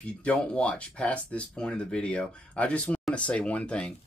if you don't watch past this point of the video, I just want to say one thing.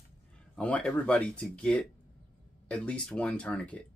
I want everybody to get at least one tourniquet.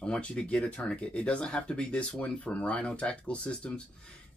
I want you to get a tourniquet. It doesn't have to be this one from Rhino Tactical Systems.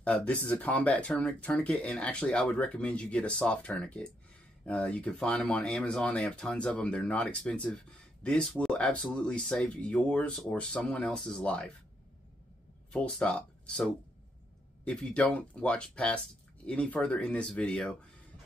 Uh, this is a combat tourniquet, and actually I would recommend you get a SOFTT tourniquet. Uh, you can find them on Amazon. They have tons of them. They're not expensive. This will absolutely save yours or someone else's life. Full stop. So if you don't watch past any further in this video,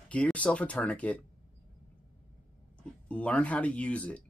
get yourself a tourniquet, learn how to use it,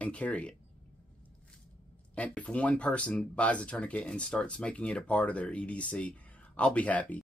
and carry it. And if one person buys a tourniquet and starts making it a part of their EDC, I'll be happy.